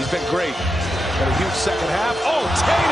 He's been great. Got a huge second half. Oh, Tatum!